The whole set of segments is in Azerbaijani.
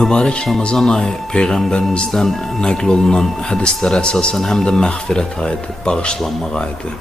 Mübarək Ramazan ayı peyğəmbərimizdən nəql olunan hədislərə əsasən həm də məğfirət ayıdır, bağışlanmaq ayıdır.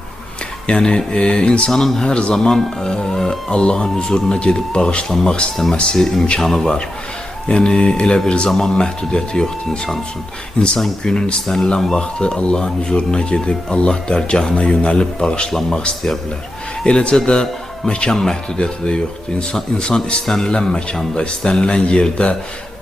Yəni e, insanın hər zaman e, Allahın huzuruna gedib bağışlanmaq istəməsi imkanı var. Yəni elə bir zaman məhdudiyyəti yoxdur insan üçün. İnsan günün istənilən vaxtı Allahın huzuruna gedib Allah dərgahına yönəlib bağışlanmaq istəyə bilər. Eləcə də məkan məhdudiyyəti də yoxdur. İnsan insan istənilən məkanda, istənilən yerdə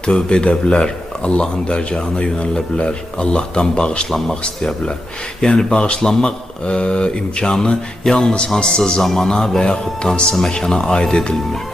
tövbə edə bilər, Allahın dərgahına yönələ bilər, Allahdan bağışlanmaq istəyə bilər. Yəni bağışlanmaq e, imkanı yalnız hansısa zamana və yaxud da hansısa məkana aid edilmir.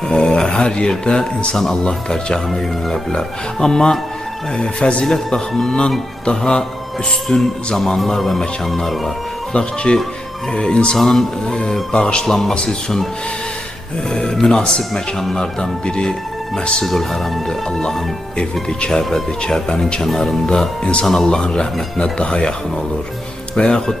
E, hər yerdə insan Allah dərgahına yönələ bilər. Amma e, fəzilət baxımından daha üstün zamanlar və məkanlar var. Tutaq ki, e, insanın e, bağışlanması üçün e, münasib məkanlardan biri Məscidül Həramdır, Allahın evidir, Kəbədir. Kəbənin kənarında insan Allahın rəhmətinə daha yaxın olur. Və yaxud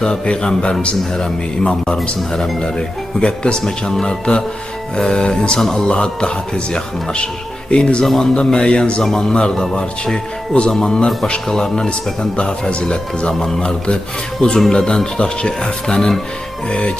da Peyğəmbərimizin hərəmi, imamlarımızın hərəmləri, müqəddəs məkanlarda e, insan Allaha daha tez yaxınlaşır. Eyni zamanda müəyyən zamanlar da var ki, o zamanlar başqalarına nisbətən daha fəzilətli zamanlardır. O cümlədən tutaq ki, həftənin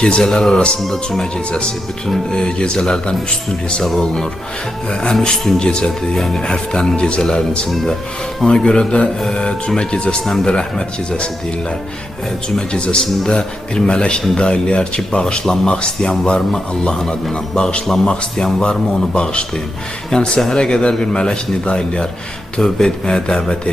gecələr arasında cümə gecəsi bütün e, gecələrdən üstün hesab olunur. E, ən üstün gecədir, yəni həftənin gecələrinin içində. Ona görə də e, cümə gecəsinə də rəhmət gecəsi deyirlər. E, cümə gecəsində bir mələk nida eləyər ki, bağışlanmaq istəyən varmı Allahın adından? Bağışlanmaq istəyən varmı onu bağışlayın. Yəni səhərə qədər bir mələk nida eləyər, tövbə etməyə dəvət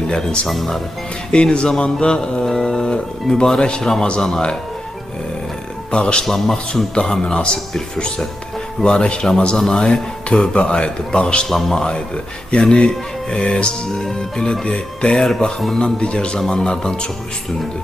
eləyər insanları. Eyni zamanda e, mübarək Ramazan ayı bağışlanmaq üçün daha münasib bir fürsətdir. Mübarək Ramazan ayı tövbə ayıdır, bağışlanma ayıdır. Yəni e, belə deyək, dəyər baxımından digər zamanlardan çox üstündür.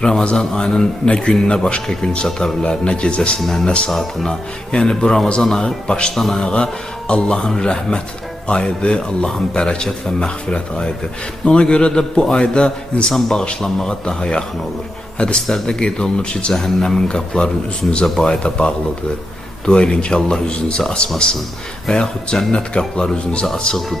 Ramazan ayının nə gününə başqa gün çata bilər, nə gecəsinə, nə saatına. Yəni bu Ramazan ayı başdan ayağa Allahın rəhmət ayıdır, Allahın bərəkət və məğfirət ayıdır. Ona görə də bu ayda insan bağışlanmağa daha yaxın olur. Hədislərdə qeyd olunur ki, cəhənnəmin qapıları üzünüzə bu ayda bağlıdır. Dua edin ki, Allah üzünüzü açmasın. Və yaxud cənnət qapıları üzünüzə açıqdır,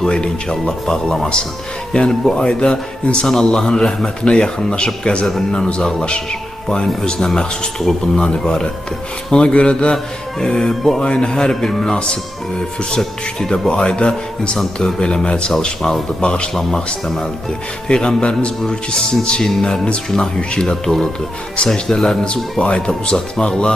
dua edin ki, Allah bağlamasın. Yəni bu ayda insan Allahın rəhmətinə yaxınlaşıb qəzəbindən uzaqlaşır. Bu ayın özünə məxsusluğu bundan ibarətdir. Ona görə də e, bu ayın hər bir münasib e, fürsət düşdükdə bu ayda insan tövbə eləməyə çalışmalıdır, bağışlanmaq istəməlidir. Peyğəmbərimiz buyurur ki, sizin çiyinləriniz günah yükü ilə doludur. Səcdələrinizi bu ayda uzatmaqla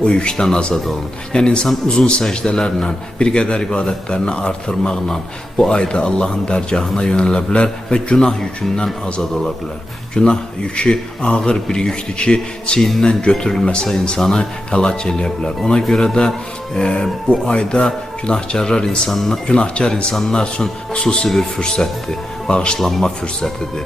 o yükdən azad olun. Yəni insan uzun səcdələrlə, bir qədər ibadətlərini artırmaqla bu ayda Allahın dərgahına yönələ bilər və günah yükündən azad ola bilər. Günah yükü ağır bir yüktür ki, çiynindən götürülməsə insanı həlak eləyə bilər. Ona görə də e, bu ayda günahkarlar insanlar, günahkar insanlar üçün xüsusi bir fürsətdir, bağışlanma fürsətidir.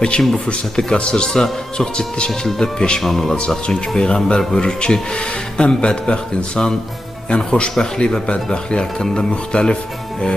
Və kim bu fürsəti qaçırsa, çox ciddi şəkildə peşman olacaq. Çünki peyğəmbər buyurur ki, ən bədbəxt insan Yəni xoşbəxtlik və bədbəxtlik haqqında müxtəlif e,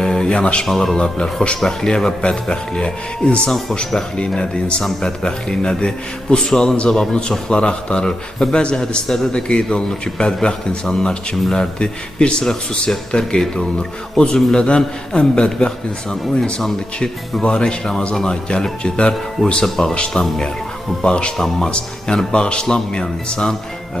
yanaşmalar ola bilər. Xoşbəxtliyə və bədbəxtliyə. İnsan xoşbəxtliyi nədir, insan bədbəxtliyi nədir? Bu sualın cavabını çoxları axtarır və bəzi hədislərdə də qeyd olunur ki, bədbəxt insanlar kimlərdir? Bir sıra xüsusiyyətlər qeyd olunur. O cümlədən ən bədbəxt insan o insandır ki, mübarək Ramazan ayı gəlib gedər, o isə bağışlanmayar. O bağışlanmaz. Yəni bağışlanmayan insan e,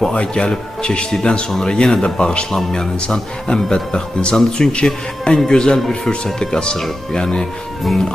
bu ay gəlib keçdikdən sonra yenə də bağışlanmayan insan ən bədbəxt insandır. Çünki ən gözəl bir fürsəti qaçırıb. Yəni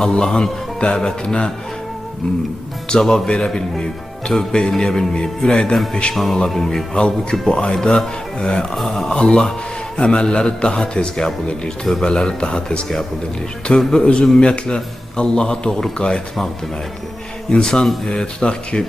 Allahın dəvətinə cavab verə bilməyib tövbə eləyə bilməyib, ürəkdən peşman ola bilməyib. Halbuki bu ayda e, Allah əməlləri daha tez qəbul edir, tövbələri daha tez qəbul edir. Tövbə öz ümumiyyətlə Allaha doğru qayıtmaq deməkdir. İnsan e, tutaq ki,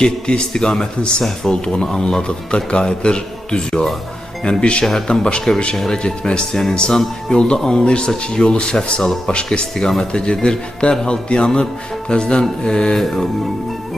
getdiyi istiqamətin səhv olduğunu anladıqda qayıdır düz yola. Yəni bir şəhərdən başqa bir şəhərə getmək istəyən insan yolda anlayırsa ki, yolu səhv salıb başqa istiqamətə gedir, dərhal dayanıb təzədən e,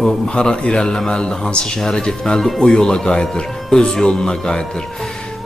o hara irəliləməlidir, hansı şəhərə getməlidir, o yola qayıdır, öz yoluna qayıdır.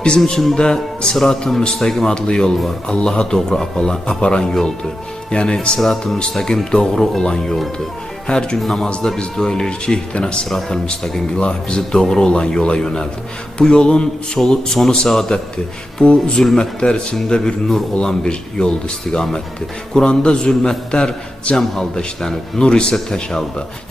Bizim üçün də Sırat-ı Müstəqim adlı yol var. Allaha doğru aparan, aparan yoldur. Yəni Sırat-ı Müstəqim doğru olan yoldur. Hər gün namazda biz dua edirik ki, ihdina sıratal müstəqim, ilahi bizi doğru olan yola yönəld. Bu yolun solu, sonu səadətdir. Bu zülmətlər içində bir nur olan bir yoldur, istiqamətdir. Quranda zülmətlər cəm halda işlənib, nur isə tək halda.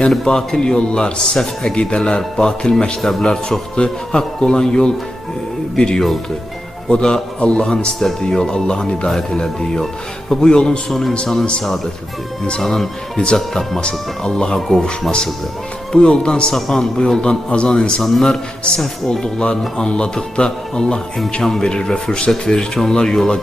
Yəni batil yollar, səhv əqidələr, batil məktəblər çoxdur. Haqq olan yol e, bir yoldur. O da Allahın istədiyi yol, Allahın hidayət elədiyi yol. Və bu yolun sonu insanın səadətidir, insanın nicat tapmasıdır, Allaha qovuşmasıdır. Bu yoldan sapan, bu yoldan azan insanlar səhv olduqlarını anladıqda Allah imkan verir və fürsət verir ki, onlar yola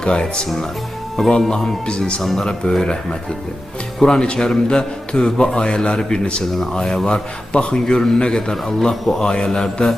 qayıtsınlar. Və bu Allahın biz insanlara böyük rəhmətidir. Quran-ı Kərimdə tövbə ayələri bir neçə dənə ayə var. Baxın görün nə qədər Allah bu ayələrdə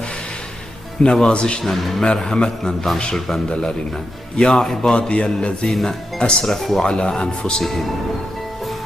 nəvazişlə, mərhəmətlə danışır bəndələri ilə. Ya ibadiyəllezine əsrəfu alə ənfusihim.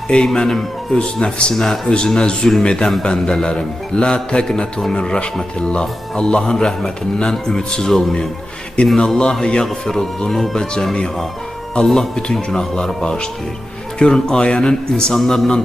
Ey mənim öz nəfsinə, özünə zülm edən bəndələrim, la təqnətu min rəhmətillah. Allahın rəhmətindən ümidsiz olmayın. İnnallaha yaghfiruz-zunubə cəmi'a. Allah bütün günahları bağışlayır. Görün ayənin insanlarla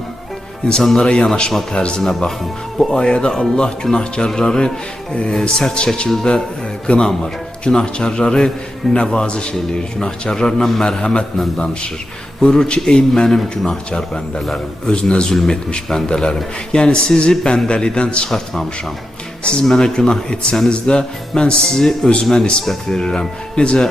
insanlara yanaşma tərzinə baxın. Bu ayədə Allah günahkarları e, sərt şəkildə e, qınamır. Günahkarları nəvaziş eləyir, günahkarlarla mərhəmətlə danışır. Buyurur ki, ey mənim günahkar bəndələrim, özünə zülm etmiş bəndələrim. Yəni sizi bəndəlikdən çıxartmamışam. Siz mənə günah etsəniz də mən sizi özümə nisbət verirəm. Necə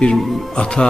bir ata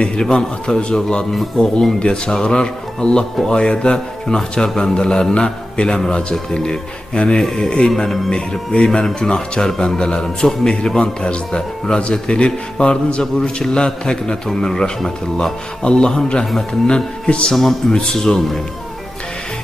mehriban ata öz övladını oğlum deyə çağırar. Allah bu ayədə günahkar bəndələrinə belə müraciət edir. Yəni ey mənim mehrib, ey mənim günahkar bəndələrim, çox mehriban tərzdə müraciət edir. Və ardınca buyurur ki, la təqnətu min rəhmətillah. Allahın rəhmətindən heç zaman ümidsiz olmayın.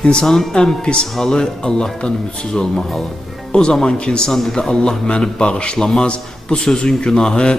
İnsanın ən pis halı Allahdan ümidsiz olma halıdır. O zaman ki insan dedi Allah məni bağışlamaz, bu sözün günahı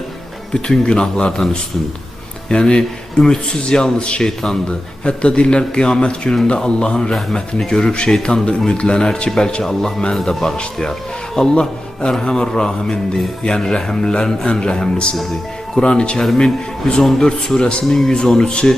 bütün günahlardan üstündür. Yəni ümidsiz yalnız şeytandır. Hətta deyirlər qiyamət günündə Allahın rəhmətini görüb şeytan da ümidlənər ki, bəlkə Allah məni də bağışlayar. Allah Ərhəmər Rahimindir, yəni rəhimlilərin ən rəhimlisidir. Qurani-Kərimin 114 surəsinin 113-ü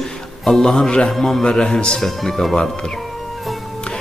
Allahın Rəhman və Rəhim sifətini qabardır.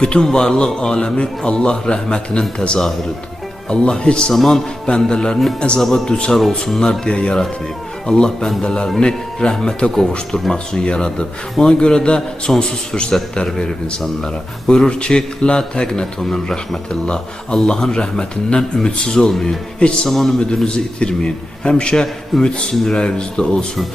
Bütün varlıq aləmi Allah rəhmətinin təzahürüdür. Allah heç zaman bəndələrini əzaba düçar olsunlar deyə yaratmayıb. Allah bəndələrini rəhmətə qovuşturmaq üçün yaradıb. Ona görə də sonsuz fürsətlər verib insanlara. Buyurur ki, la təqnətu min rəhmətillah. Allahın rəhmətindən ümidsiz olmayın. Heç zaman ümidinizi itirməyin. Həmişə ümid sizin ürəyinizdə olsun.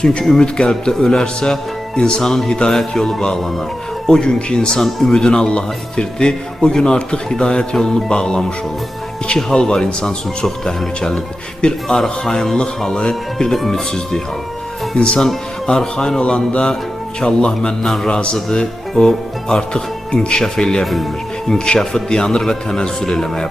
Çünki ümid qəlbdə ölərsə, insanın hidayət yolu bağlanar. O gün ki insan ümidini Allaha itirdi, o gün artıq hidayət yolunu bağlamış olur. İki hal var insan üçün çox təhlükəlidir. Bir arxayınlıq halı, bir də ümidsizlik halı. İnsan arxayın olanda ki Allah məndən razıdır, o artıq inkişaf eləyə bilmir. İnkişafı dayanır və tənəzzül eləməyə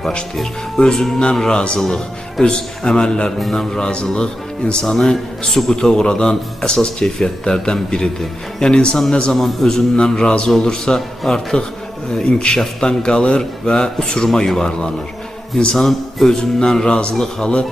başlayır. Özündən razılıq, öz əməllərindən razılıq insanı süquta uğradan əsas keyfiyyətlərdən biridir. Yəni insan nə zaman özündən razı olursa, artıq e, inkişafdan qalır və uçuruma yuvarlanır. İnsanın özündən razılıq halı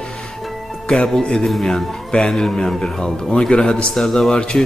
qəbul edilməyən, bəyənilməyən bir haldır. Ona görə hədislərdə var ki,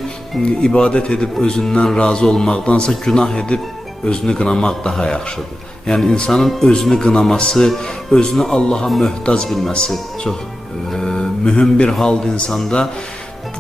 ibadət edib özündən razı olmaqdansa günah edib özünü qınamaq daha yaxşıdır. Yəni insanın özünü qınaması, özünü Allaha möhtac bilməsi çox e, mühüm bir haldır insanda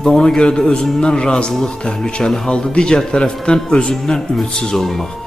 və ona görə də özündən razılıq təhlükəli haldır. Digər tərəfdən özündən ümidsiz olmaq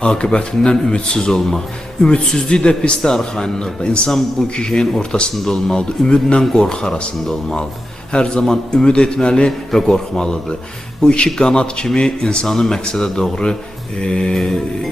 aqibətindən ümidsiz olmaq. Ümidsizlik də pisdə arxayınlıqdır. İnsan bu iki şeyin ortasında olmalıdır. Ümidlə qorxu arasında olmalıdır. Hər zaman ümid etməli və qorxmalıdır. Bu iki qanat kimi insanı məqsədə doğru e,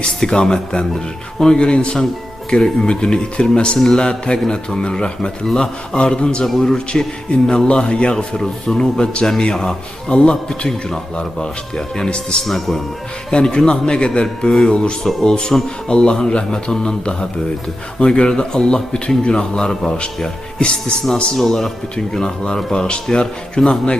istiqamətləndirir. Ona görə insan gərək ümidini itirməsin. La təqnətu min rəhmətillah. Ardınca buyurur ki, İnnəllaha yaghfiruz zunubə cəmi'a. Allah bütün günahları bağışlayar. Yəni istisna qoymur. Yəni günah nə qədər böyük olursa olsun, Allahın rəhməti ondan daha böyükdür. Ona görə də Allah bütün günahları bağışlayar. İstisnasız olaraq bütün günahları bağışlayar. Günah nə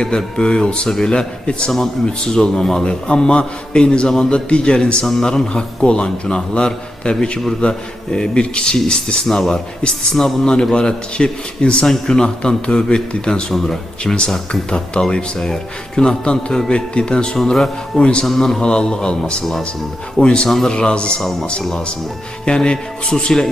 qədər böyük olsa belə heç zaman ümidsiz olmamalıyıq. Amma eyni zamanda digər insanların haqqı olan günahlar Təbii ki, burada e, bir kiçik istisna var. İstisna bundan ibarətdir ki, insan günahdan tövbə etdikdən sonra, kiminsə haqqını tapdalayıbsa əgər, günahdan tövbə etdikdən sonra o insandan halallıq alması lazımdır. O insanları razı salması lazımdır. Yəni xüsusilə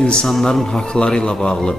insanların haqları ilə bağlı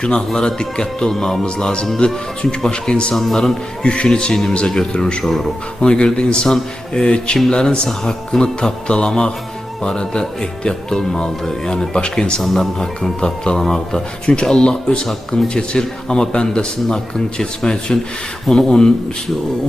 günahlara diqqətli olmağımız lazımdır. Çünki başqa insanların yükünü çiynimizə götürmüş oluruq. Ona görə də insan e, kimlərinsə haqqını tapdalamaq barədə ehtiyatlı olmalıdır. Yəni başqa insanların haqqını tapdalamaqda. Çünki Allah öz haqqını keçir, amma bəndəsinin haqqını keçmək üçün onu on,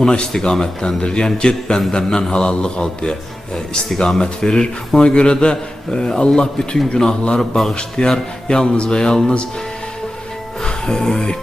ona istiqamətləndirir. Yəni get bəndəmdən halallıq al deyə e, istiqamət verir. Ona görə də e, Allah bütün günahları bağışlayar. Yalnız və yalnız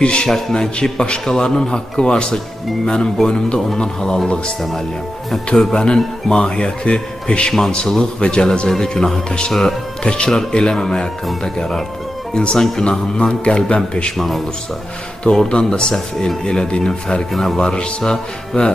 bir şərtlə ki, başqalarının haqqı varsa mənim boynumda ondan halallıq istəməliyəm. Yəni tövbənin mahiyyəti peşmançılıq və gələcəkdə günahı təkrar təkrar eləməmək haqqında qərardır. İnsan günahından qəlbən peşman olursa, doğrudan da səhv el elədiyinin fərqinə varırsa və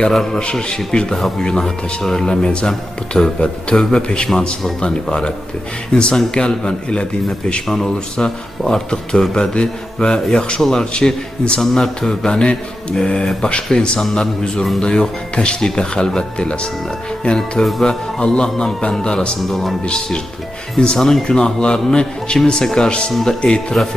qərarlaşır ki, bir daha bu günahı təkrar eləməyəcəm, bu tövbədir. Tövbə peşmançılıqdan ibarətdir. İnsan qəlbən elədiyinə peşman olursa, bu artıq tövbədir və yaxşı olar ki, insanlar tövbəni e, başqa insanların huzurunda yox, təklikdə, xəlvətdə eləsinlər. Yəni tövbə Allahla bəndə arasında olan bir sirdir. İnsanın günahlarını kiminsə qarşısında etiraf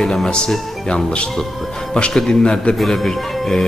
eləməsi yanlışlıqdır. Başqa dinlərdə belə bir e,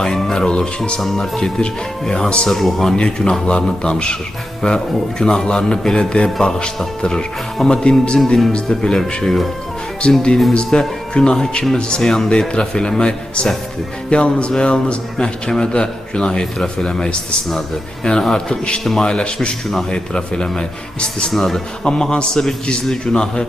ayinlər olur ki, insanlar gedir e, hansısa ruhaniyə günahlarını danışır və o günahlarını belə deyə bağışlatdırır. Amma din bizim dinimizdə belə bir şey yoxdur. Bizim dinimizdə günahı kiminsə yanında etiraf eləmək səhvdir. Yalnız və yalnız məhkəmədə günah etiraf eləmək istisnadır. Yəni artıq ictimailəşmiş günahı etiraf eləmək istisnadır. Amma hansısa bir gizli günahı,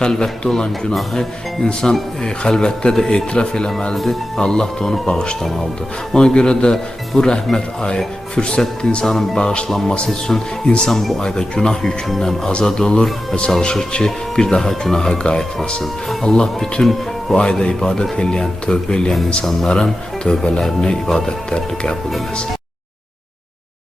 xəlvətdə olan günahı insan e, xəlvətdə də etiraf eləməlidir Allah da onu bağışlamalıdır. Ona görə də bu rəhmət ayı fürsətdir insanın bağışlanması üçün insan bu ayda günah yükündən azad olur və çalışır ki, bir daha günaha qayıtmasın. Allah bütün bu ayda ibadət eləyən, tövbə eləyən insanların tövbələrini, ibadətlərini qəbul eləsin.